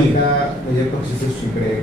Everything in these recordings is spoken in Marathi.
म्हणजे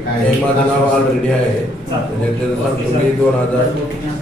हे माझं नाव ऑलरेडी आहे. म्हणजे त्याचं सांगतो मी दोन हजार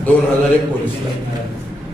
दोन हजार एकोणीसला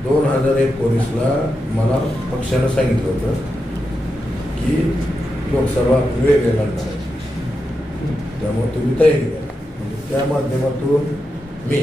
दोन हजार एकोणीसला मला पक्षानं सांगितलं होतं की लोकसभा वेगळे लढणार आहे. त्यामुळे तुम्ही तयारी करा. म्हणजे त्या माध्यमातून मी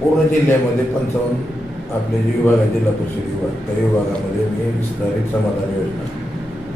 पूर्ण जिल्ह्यामध्ये पंचावन्न आपले जे विभाग आहे जिल्हा परिषद विभाग त्या विभागामध्ये मी विस्तारित समाधान योजना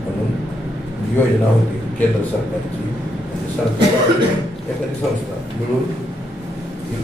म्हणून योजना होती. केंद्र सरकारची आणि सरकार एखादी संस्था मिळून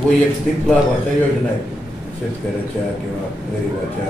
वैयक्तिक लाभाच्या योजना आहेत. शेतकऱ्याच्या किंवा गरिबाच्या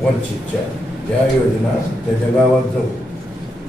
वंचितच्या या योजना त्याच्या गावात जाऊ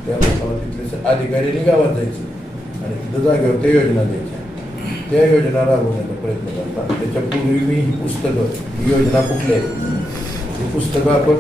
त्या लोकांना तिथले अधिकारीने अधिकाऱ्यांनी गावात जायचं आणि तिथं जागेवर त्या योजना द्यायच्या. त्या योजना राबवण्याचा प्रयत्न करतात त्याच्यापूर्वी मी ही पुस्तकं ही योजना कुठली आहे? ही पुस्तकं आपण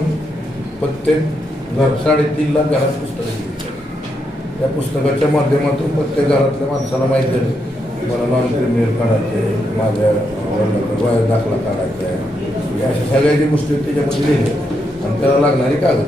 प्रत्येक घर साडेतीन लाख घरात पुस्तक दिली या पुस्तकाच्या माध्यमातून प्रत्येक घरातल्या माणसाला माहिती झालं मला नॉन क्रिमिनल काढायचं आहे माझ्या वय दाखला काढायचा आहे. या अशा सगळ्या ज्या गोष्टी त्याच्यामध्ये लिहिले आणि त्याला लागणारी कागद.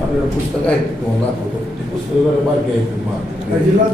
आपल्याला पुस्तक आहेत तुम्हाला दाखवतो. ती पुस्तकं जरा बारकी आहेत तुम्हाला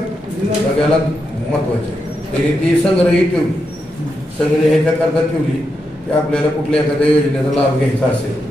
सगळ्याला महत्त्वाचे त्यांनी ती संग्रही ठेवली. संग्रह ह्याच्याकरता ठेवली की आपल्याला कुठल्या एखाद्या योजनेचा लाभ घ्यायचा असेल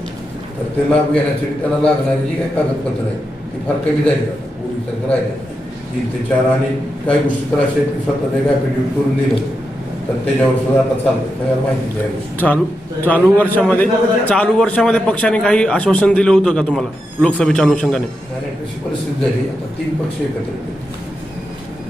तर ते लाभ घेण्यासाठी त्याला लागणारी जी काही कागदपत्र आहे ती फार कमी झाली आता पूर्वीसारखं राहिलं. तीन ते चार आणि काही गोष्टी तर अशा की स्वतः ते ॲफिडेविट करून दिलं. तर त्याच्यावर सुद्धा आता चालतं सगळ्याला माहिती आहे चालू चालू वर्षामध्ये चालू वर्षामध्ये पक्षाने काही आश्वासन दिलं होतं का तुम्हाला? लोकसभेच्या अनुषंगाने? आणि कशी परिस्थिती झाली. आता तीन पक्ष एकत्र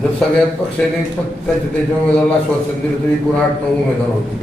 जर सगळ्यात पक्षाने फक्त त्याच्या त्याच्या उमेदवाराला आश्वासन दिलं तरी एकूण आठ नऊ उमेदवार होते?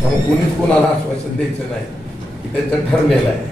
त्यामुळे कुणीच कुणाला आश्वासन द्यायचं नाही. की त्यांचं ठरलेलं आहे.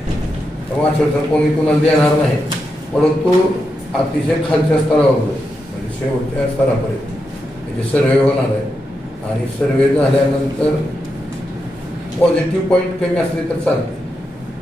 त्यामुळे आश्वासन कोणी कुणाला देणार नाही. परंतु अतिशय खालच्या स्तरावर म्हणजे शेवटच्या स्तरापर्यंत. म्हणजे सर्वे होणार आहे. आणि सर्वे झाल्यानंतर पॉझिटिव्ह पॉईंट कमी असले तर चालते.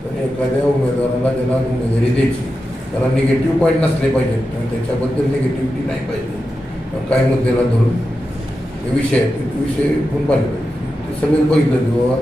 पण एखाद्या उमेदवाराला ज्याला उमेदवारी द्यायची. त्याला निगेटिव्ह पॉईंट नसले पाहिजेत किंवा त्याच्याबद्दल निगेटिव्हिटी नाही पाहिजे. काय मुद्द्याला धरून? हे विषय आहेत ते विषय गुण पाहिले पाहिजे. ते सगळेच बघितलं की बाबा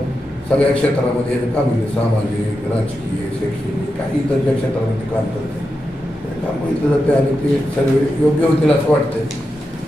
सगळ्या क्षेत्रामध्ये काम केलं सामाजिक राजकीय शैक्षणिक काही इतर ज्या क्षेत्रामध्ये काम करते काम बघितलं जाते आणि ते सर्व योग्य होतील असं वाटतंय.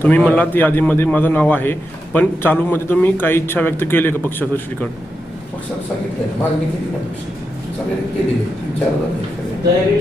तुम्ही म्हणलात यादीमध्ये माझं नाव आहे पण चालूमध्ये तुम्ही काही इच्छा व्यक्त केली का पक्षदृष्टीकडे पक्षाला सांगितलं ना, मागणी केली ना पक्ष सगळ्यांनी केली. विचारलं नाही सगळ्यांनी. तयारी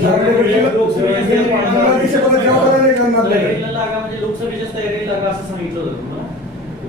तयारीला लागा लोकसभेच्याच तयारीला लागा असं सांगितलं होतं तुम्हाला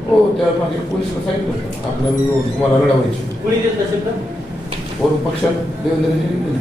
हो त्या मागे पोलिसला सांगितलं होतं. आपल्याला निवडणूक तुम्हाला लढवायची कोणी देत असेल तर? वरून पक्षात देवेंद्रजी दिलं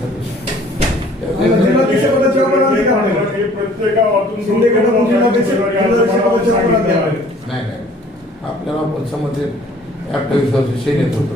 नाही नाही आपल्याला पक्षामध्ये अठ्ठावीस वर्ष येत होतो.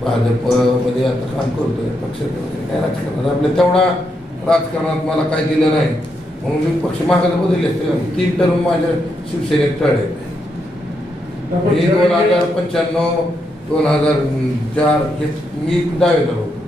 भाजपमध्ये आता काम करतोय पक्षात वगैरे काय राजकारण आपल्या तेवढा राजकारणात मला काय दिलं नाही. म्हणून मी पक्ष मागायला बदलले असते. तीन टर्म माझ्या शिवसेनेत टळले. मी दोन हजार पंच्याण्णव दोन हजार चार हे मी दावेदार होतो.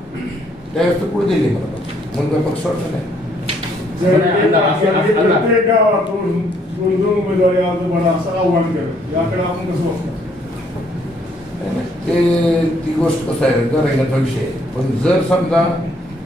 त्यावेळेस तर पुढे दिली मला काय पक्ष वाटलं नाही. प्रत्येक गावातून दोन दोन उमेदवारी अर्ज भरा असं आव्हान केलं. याकडे आपण कसं बघतो? ते ती गोष्ट कसं आहे करायचा विषय आहे. पण जर समजा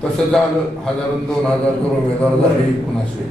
तसं झालं हजार दोन हजार दोन उमेदवार झाले कुणाचे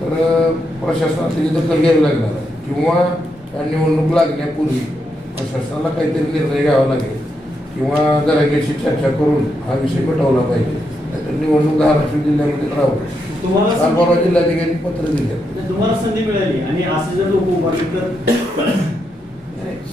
तर अं, प्रशासनाला त्याची दखल घ्यावी लागणार आहे. किंवा त्या निवडणूक लागण्यापूर्वी प्रशासनाला काहीतरी निर्णय घ्यावा लागेल. किंवा जरांगेशी चर्चा करून हा विषय मिटवला पाहिजे. निवडणूक धाराशिव जिल्ह्यामध्ये राहू तुम्हाला परवा जिल्हाधिकारी पत्र दिले. तुम्हाला संधी मिळाली आणि असे जर लोक उभारले तर?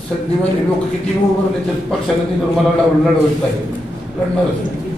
संधी म्हणजे लोक किती उभारले तर पक्षाने तिथून मला लढ लढवत लागेल लढणारच नाही.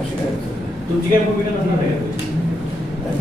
अशी काय नाही. तुमची काय भूमिका नसणार आहे का?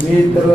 मी तर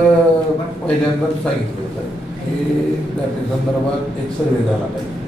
पहिल्यांदाच सांगितलं होतं की जाती संदर्भात एक सर्वे झाला पाहिजे.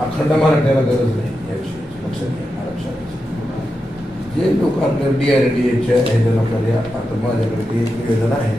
अखंड मराठ्याला गरज नाही या विषयाची. लक्षात घ्या आरक्षणाची जे लोक आपल्या डी आर डी एच्या ह्याच्या लोकांना आता माझ्याकडे ती एक निवेदन आहे.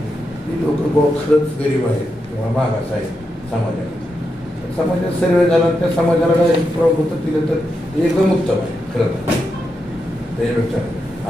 ती लोक गो खरंच गरीब आहेत किंवा मागास आहेत समाजात. समाजात सर्वे झाला त्या समाजाला काही प्रवृत्त दिलं तर ते एकदम उत्तम आहे खरं. त्याच्यापेक्षा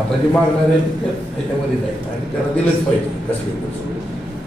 आता जे मागणार आहे ते ह्याच्यामध्ये जाईल आणि त्याला दिलंच पाहिजे कसली गोष्ट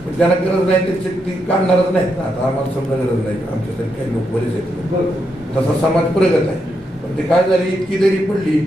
पण ज्यांना गरज नाही त्याची ती काढणारच नाहीत ना. आता आम्हाला समजा गरज नाही आमच्यासाठी काही लोक बरेच आहेत. तसा समाज प्रगत आहे. पण ते काय झाली इतकी जरी पडली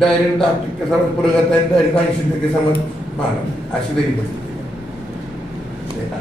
डायरेक्ट दहा टक्के समाज प्रगत आहे डायरेक्ट ऐंशी टक्के समाज महाग अशी जरी पडली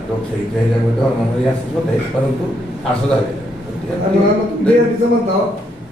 लोकशाहीच्या ह्याच्यामध्ये धोरणामध्ये असंच होत आहे परंतु असं झालेलं. तर DRT म्हणता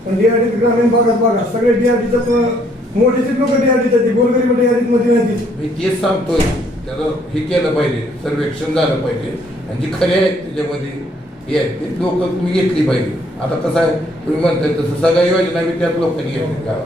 पण डीआरटी ग्रामीण भागात भागात सगळे डीआरटीचं मोठीचे लोक डीआरटीचे गोरगरीब डीआरटी मध्ये नाही मी तेच सांगतोय त्याचं हे केलं पाहिजे सर्वेक्षण झालं पाहिजे. आणि जी खरे आहेत त्याच्यामध्ये हे आहेत ते लोक तुम्ही घेतली पाहिजे. आता कसं आहे तुम्ही म्हणताय तसं सगळ्या योजना बी त्यात लोकांनी घेतल्या. का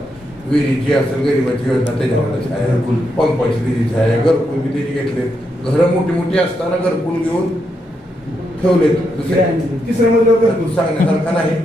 विहिरीची असेल गरीबाची योजना त्याच्याकडे आहे. पंपाची दिलीची आहे. घरकुल बी त्याची घेतले. घरं मोठी मोठी असताना घरकुल घेऊन ठेवले दुसऱ्या. तिसऱ्या मजल्यावर तू सांगण्यासारखं नाही.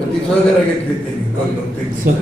तर ती घरं घेतली त्यांनी दोन दोन तीन तीन.